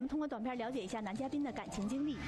我们通过短片了解一下男嘉宾的感情经历。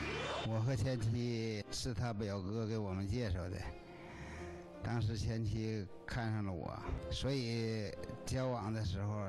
我和前妻是他表哥给我们介绍的，当时前妻看上了我，所以交往的时候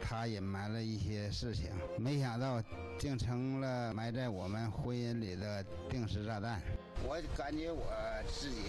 他隐瞒了一些事情，没想到竟成了埋在我们婚姻里的定时炸弹。我感觉我自己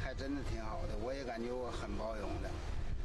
还真的挺好的，我也感觉我很包容的，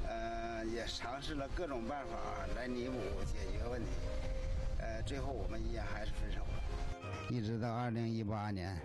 呃，也尝试了各种办法来弥补解决问题。最后我们依然还是分手了，一直到二零一八年，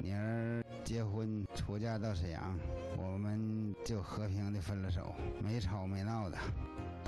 女儿结婚出嫁到沈阳，我们就和平的分了手，没吵没闹的。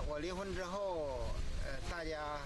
我离婚之后，呃，大家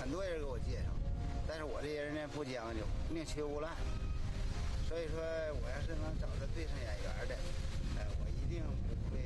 很多人给我介绍，但是我这人呢不将就，宁缺毋滥，所以说我要是能找到对上眼缘的，呃，我一定不会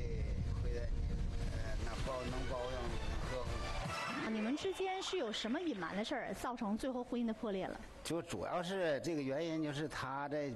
亏待你，呃，那包能包容你，之间是有什么隐瞒的事儿，造成最后婚姻的破裂了？就主要是这个原因，就是他在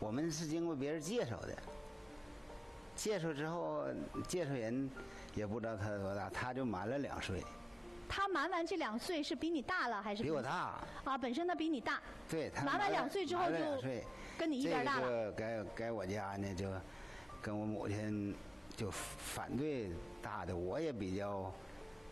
我们是经过别人介绍的，介绍之后，介绍人也不知道他多大，他就瞒了两岁。他瞒完这两岁是比你大了还是比我大？啊，本身他比你大。对，他瞒完两岁之后就跟你一边大了。这个该该我家呢，就跟我母亲就反对大的，我也比较。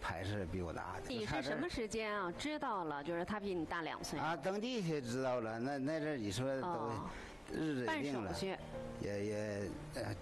还是比我大的。你是什么时间啊？知道了，就是他比你大两岁。啊，登记去知道了。那那阵你说都日子定了，也也呃，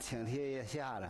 请帖也下了，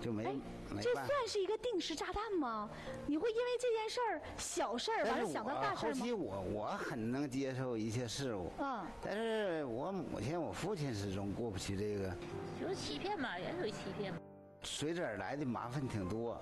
就没没这算是一个定时炸弹吗？你会因为这件事儿小事儿完了想到大事吗？后期我我很能接受一切事物。嗯。但是我母亲、我父亲始终过不去这个。就是欺骗嘛，也属于欺骗。随之而来的麻烦挺多，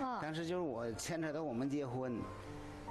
啊！但是就是我牵扯到我们结婚，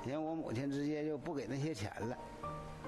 因为我母亲直接就不给那些钱了，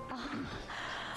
啊。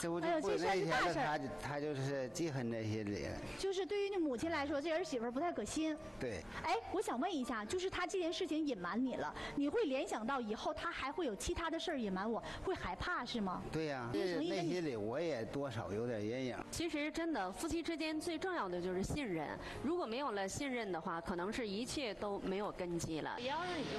这不就不那些了，他他就是记恨这些人。就是对于你母亲来说，这儿媳妇不太可心。对。哎，我想问一下，就是他这件事情隐瞒你了，你会联想到以后他还会有其他的事儿隐瞒我，会害怕是吗？对呀，那心里我也多少有点阴影。其实真的，夫妻之间最重要的就是信任。如果没有了信任的话，可能是一切都没有根基了。要是你就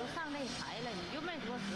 上那台了，你就没说实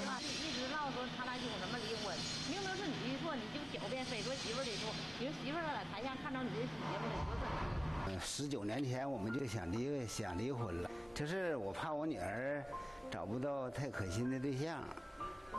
台下看到你的媳妇的多可嗯，十九年前我们就想离想离婚了，就是我怕我女儿找不到太可心的对象，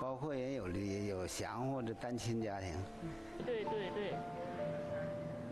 包括也有离有祥或者单亲家庭。对对对，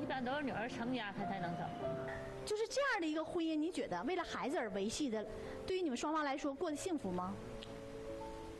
一般都是女儿成家她才能找。就是这样的一个婚姻，你觉得为了孩子而维系的，对于你们双方来说过得幸福吗？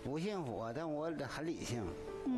不幸福，但我很理性，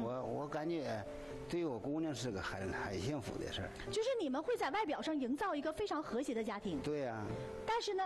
我我感觉。对于我姑娘是个很很幸福的事儿，就是你们会在外表上营造一个非常和谐的家庭。对呀。但是呢，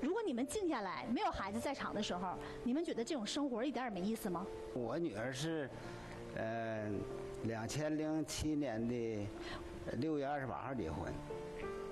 如果你们静下来，没有孩子在场的时候，你们觉得这种生活一点也没意思吗？我女儿是，呃，两千零七年的六月二十八号离婚，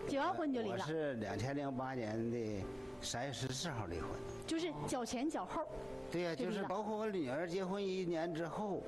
结完婚就离了。我是两千零八年的三月十四号离婚。就是脚前脚后。对呀，就是包括我女儿结婚一年之后。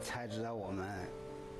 才知道我们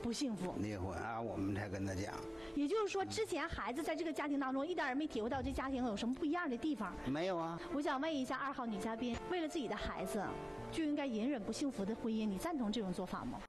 不幸福，离婚啊，我们才跟他讲。也就是说，之前孩子在这个家庭当中一点也没体会到这家庭有什么不一样的地方。没有啊。我想问一下二号女嘉宾，为了自己的孩子，就应该隐忍不幸福的婚姻，你赞同这种做法吗？